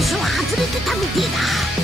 選手を外れてたみてえだ。